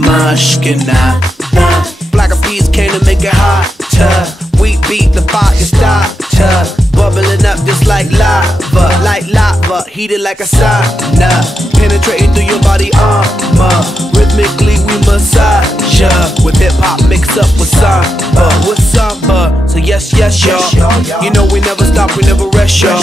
it. Black Eyed Peas came to make it hotter. We beat the fire starter, bubbling up just like lava, like lava, heated like a sauna, penetrating through your body armor. Rhythmically we massage ya with hip hop mixed up with samba, with samba. So yes, yes, y'all. You know we never stop, we never rest, y'all.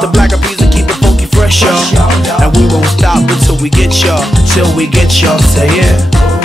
The Black Eyed Peas will keep it funky fresh, y'all. And we won't stop until we get y'all, till we get y'all. Say yeah.